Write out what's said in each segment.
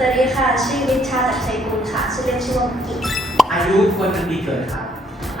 วัสดีค่ะ ชื่อนิชาจากชัยกุลค่ะ ชื่อเล่นชื่อว่ากิจอายุคนเป็นปีเกิดครับ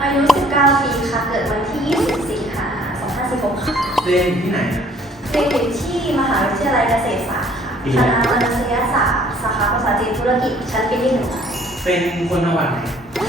อายุ 19 ปีค่ะ เกิดวันที่ 20 สิงหา2516ค่ะเรียนอยู่ที่ไหนอะเรียนอยู่ที่มหาวิทยาลัยเกษตรศาสตร์ค่ะปีคไหนณะมนุษยศาสตร์สาขาภาษาจีนธุรกิจ ชั้นปีที่หนึ่งค่ะเป็นคนจังหวัดไหน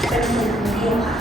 เป็นคนกรุงเทพค่ะ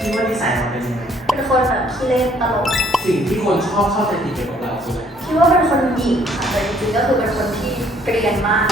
คิดว่านิสัยเราเป็นยังไงเป็นคนแบบขี้เล่นตลก สิ่งที่คนชอบเข้าใจผิดเกี่ยวกับเราคืออะไรคิดว่าเป็นคนหยิบค่ะแต่จริงๆก็คือเป็นคนที่เกรียนมาก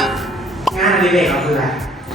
งานอดิเรกเราคืออะไร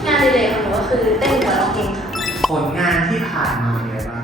งานอดิเรกของหนูก็คือเต้นกับร้องเพลงค่ะ ผลงานที่ผ่านมาเป็นอะไรบ้าง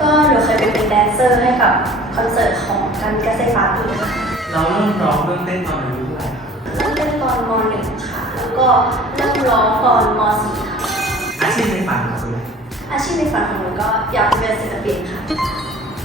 ก็หนูเคยไปเป็นแดนเซอร์ให้กับคอนเสิร์ตของการเกษตรศาสตร์อีกค่ะเราเริ่มร้องเริ่มเต้นตอนอายุเท่าไหร่ครับเริ่มเล่นตอนม .1 ค่ะ แล้วก็เริ่มร้องตอนม .4 ค่ะ อาชีพในฝันเราคืออะไรอาชีพในฝันของหนูก็อยากเป็นศิลปินค่ะ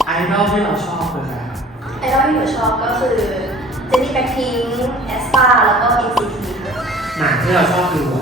ไอดอลที่เราชอบคือใครครับไอดอลที่หนูชอบก็คือ หนังที่เราชอบคืออะไร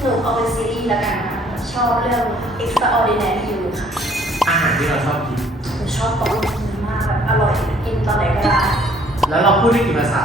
หนูเอาเป็นซีรีส์แล้วกันนะชอบเรื่อง Extraordinary You ค่ะอาหารที่เราชอบกิน หนูชอบต๊อกบกีมากแบบอร่อยกินตอนไหนก็ได้แล้วเราพูดได้กี่ภาษา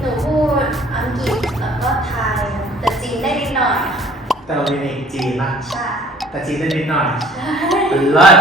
หนูพูดอังกฤษแล้วก็ไทยแต่จีนได้นิดหน่อยค่ะแต่เราเรียนเองจีนละใช่แต่จีนได้นิดหน่อยใช่เป็นเลิศ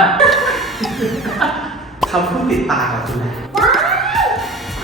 คำพูดติดปากกับคุณอะไรว้าย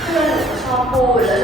เพื่อนหนูก็ชอบพูดแล้ว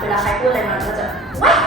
เวลาเวลาใครพูดอะไรมันก็จะว้าย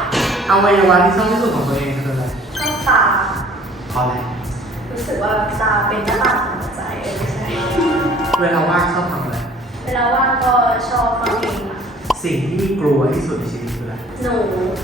อวัยวะที่ชอบที่สุดของตัวเองคืออะไรชอบตา เพราะอะไร รู้สึกว่าตาเป็นหน้าต่างของหัวใจเออไม่ใช่เวลาว่างชอบทำอะไร เวลาว่างก็ชอบฟังเพลงค่ะสิ่สิ่งที่กลัวที่สุดในชีวิตคืออะไร หนู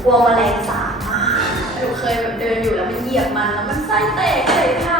กลัวแมลงสาบมากหนูเคยแบบเดินอยู่แล้วมันเหยียบมันแล้วมันไส้เตะใส่เท้า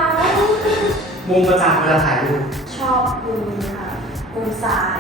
มุมประจำเวลาถ่ายรูปชอบมุมค่ะมุมซ้าย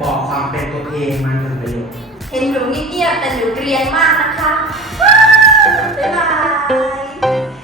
บอกความเป็นตัวเองมาหนึ่งประโยค เห็นหนูเงียบๆแต่หนูเกรียนมาก